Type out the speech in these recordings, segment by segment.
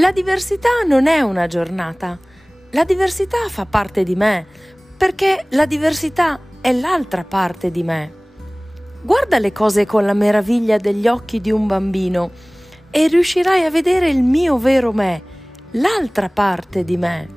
La diversità non è una giornata, la diversità fa parte di me, perché la diversità è l'altra parte di me. Guarda le cose con la meraviglia degli occhi di un bambino e riuscirai a vedere il mio vero me, l'altra parte di me.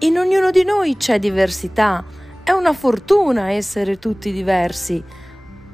In ognuno di noi c'è diversità, è una fortuna essere tutti diversi,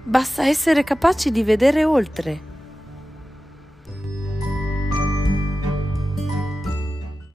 basta essere capaci di vedere oltre.